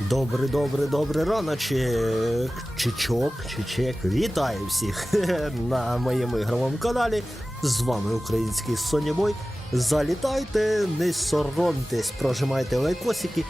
Добрий, добрий, добрий раночек. Чичок, чичек. Вітаю всіх на моєму ігровому каналі. З вами український Сонібой. Залітайте, не соромтесь, прожимайте лайкосики,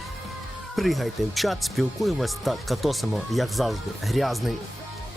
пригайте в чат, спілкуємось та катосимо, як завжди, грязний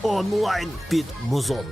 онлайн під музон.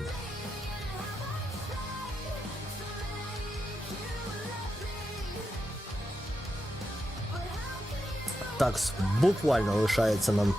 Так, буквально лишається нам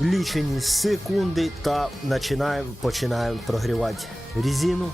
лічені секунди та починаємо, починаємо прогрівати резину,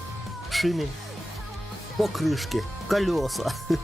шини, покришки, колеса.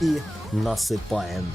І насипаємо.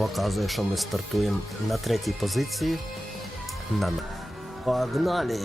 Показує, що ми стартуємо на третій позиції. На Погнали!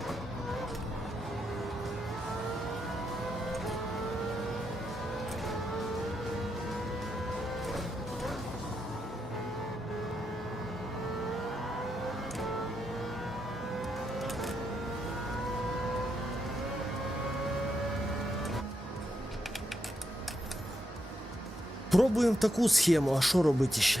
Пробуємо таку схему, а що робити ще?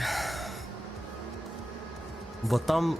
Бо там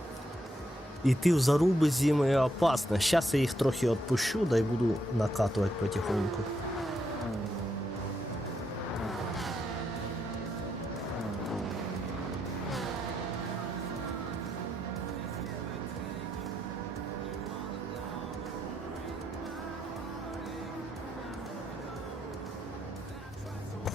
іти в заруби зіми опасно. Зараз я їх трохи відпущу, да й буду накатувати потихоньку.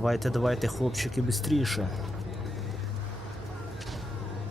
Давайте, давайте, хлопчики, быстріше.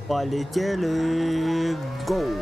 Полетели. Гоу.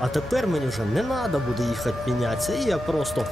А тепер мені вже не треба буде їхати мінятися, і я просто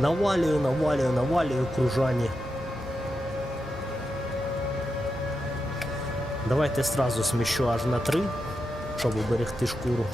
навалюю, навалюю, навалюю кружані. Давайте сразу сміщу аж на 3, щоб уберегти шкуру.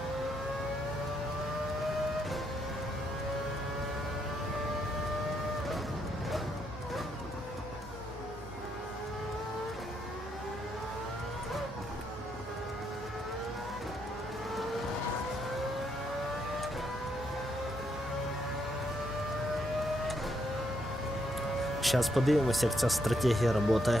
Зараз подивимося, як ця стратегія працює.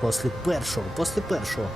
Після першого, після першого.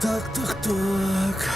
Так, так, так.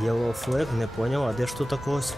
Yellow flag, не понял, а де ж тут такогось?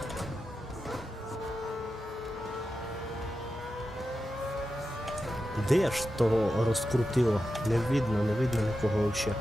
Де ж того розкрутило? Не видно, не видно нікого взагалі.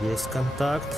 Есть контакт.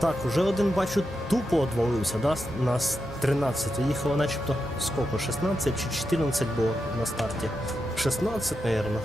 Так, уже один бачу тупо одвалився, да? Нас 13 їхало начебто сколько? 16 чи 14 було на старті? 16, наверное.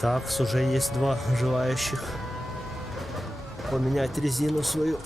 Так, уже есть два желающих поменять резину свою.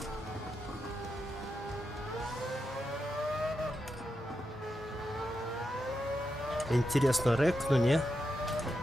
Интересно, рекну, не?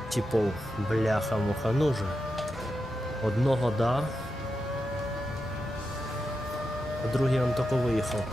Типу, бляха муха, ну. Одного да. А другий он тако виїхав.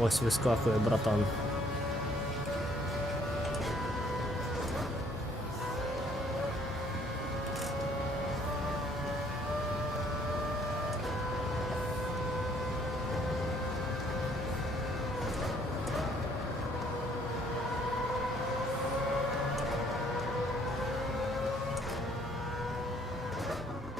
Ось вискакує, братан.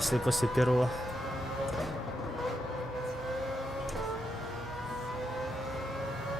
Если после первого...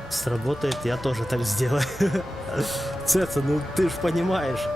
Сработает, я тоже так сделаю. Це, це, ну ти ж понимаешь.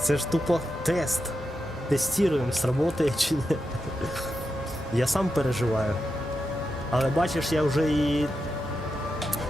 Це ж тупо тест. Тестируємо, сработає чи не. Я сам переживаю. Але бачиш, я вже і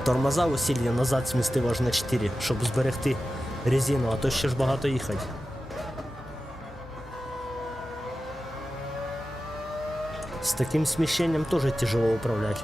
тормоза усилля назад змістив аж на 4, щоб зберегти резину, а то ще ж багато їхати. С таким смещением тоже тяжело управлять.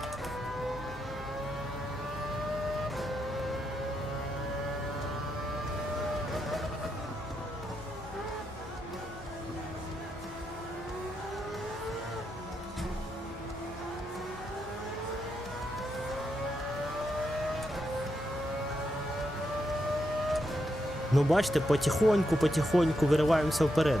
Бачите, потихоньку, потихоньку вириваємося вперед.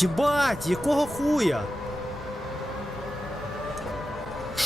Єбать, якого хуя?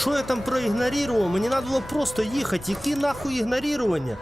Що я там проігнорував? Мені треба було просто їхати. Які нахуй ігнорування?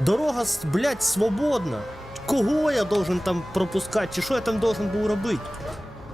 Дорога, блядь, свободна. Кого я должен там пропускати? Чи що я там должен був робити?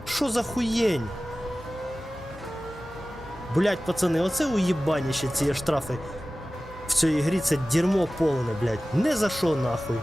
Що за хуєнь? Блядь, пацани, оце уєбаніще ці штрафи в цій грі це дерьмо повне, блядь. Не за що нахуй.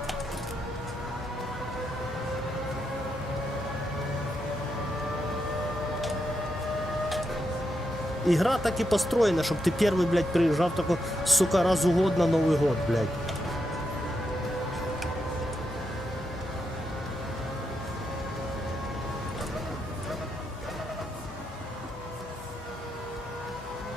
Игра так и построена, чтобы ты первый, блядь, приезжал только, сука, раз в год на Новый год, блядь.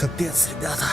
Капець, ребята.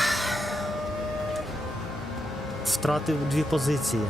Втратив дві позиції.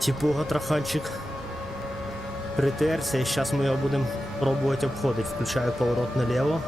Типуга траханчик притерся, і зараз ми його будемо пробувати обходити. Включаю поворот наліво.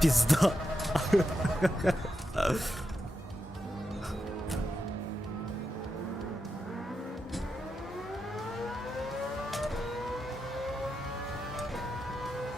Пізда.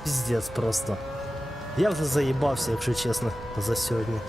Піздець просто. Я вже заїбався, якщо чесно, за сьогодні.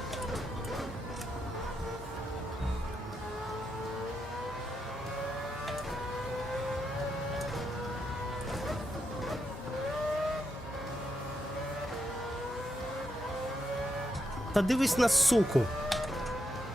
Та дивись на суку.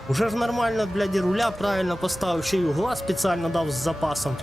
Уже ж нормально, блядь, і руля правильно поставив, ще й угла спеціально дав з запасом.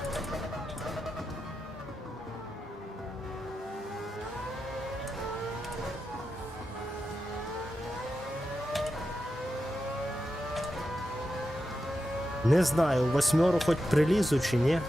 Не знаю, восьмеру хоч прилізу чи ні.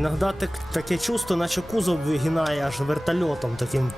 Іногда так, таке чувство, наче кузов вигинає аж вертольотом таким.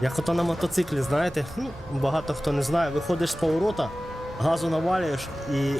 Як ото на мотоциклі, знаєте, ну, багато хто не знає, виходиш з поворота, газу навалюєш і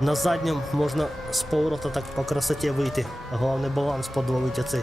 на задньому можна з поворота так по красоті вийти. Головне баланс подловити цей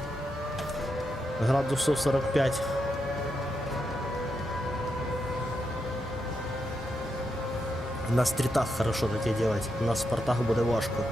градусів 45. На стрітах хорошо таке делать, на спортах буде важко.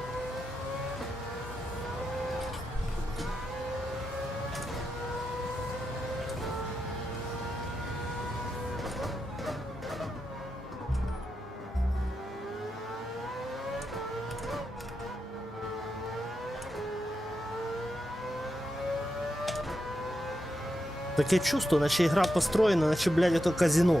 Таке чувство, наче ігра построєна, наче, блядь, это казино.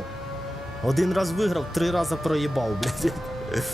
Один раз виграв, три рази проїбав, блядь.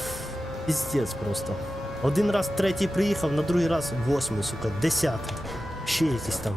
Піздець просто. Один раз третій приїхав, на другий раз восьмий, сука, десятий. Ще якісь там.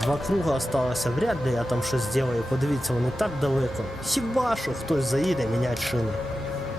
Два круга осталося, вряд ли я там щось зроблю. Подивіться, вони так далеко. Хіба що хтось заїде міняти шини.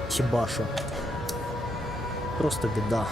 Хіба що. Просто біда.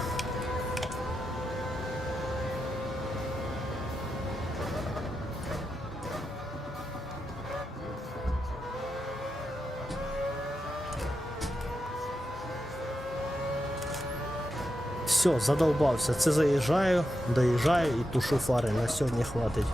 Все, задолбався. Це заїжджаю, доїжджаю і тушу фари. На сьогодні хватить.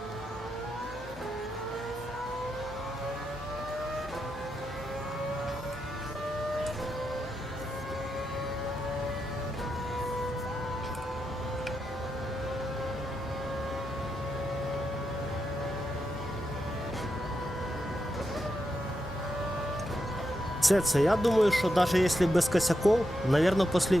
Це. Я думаю, что даже если без косяков, наверное, после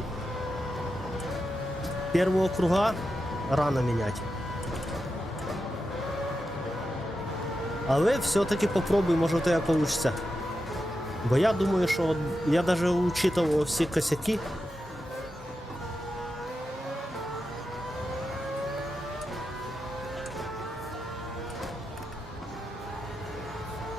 первого круга рано менять. Але все-таки попробуй, може у тебе вийде. Бо я думаю, що я навіть учитывал всі косяки.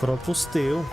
Propusteu.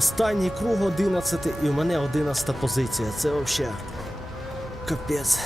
Останній круг 11 і у мене 11 позиція. Це взагалі капець.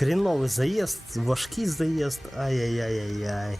Хріновий заїзд, важкий заїзд, ай-яй-яй-яй-яй.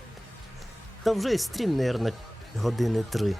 Та вже і стрім, наверное, години три.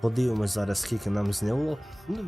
Подивимось зараз, скільки нам зняло. Ну,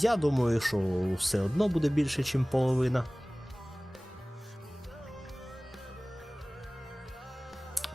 я думаю, що все одно буде більше, ніж половина.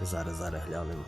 Зараз, зараз глянемо.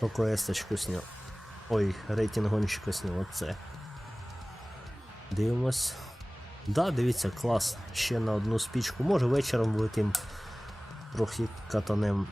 ОКС-очку сняв. Ой, рейтинг гонщика сняв, оце. Дивимось. Да, дивіться, клас. Ще на одну спічку. Може вечором влетим. Трохи катанем.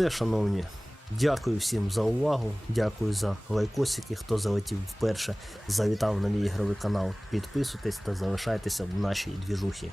Все, шановні. Дякую всім за увагу. Дякую за лайкосики. Хто залетів вперше, завітав на мій ігровий канал. Підписуйтесь та залишайтеся в нашій двіжухі.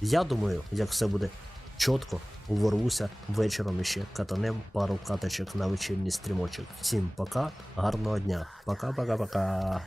Я думаю, як все буде чітко, ворвуся вечором іще катанем пару каточок на вечірній стрімочок. Всім пока, гарного дня. Пока-пока-пока.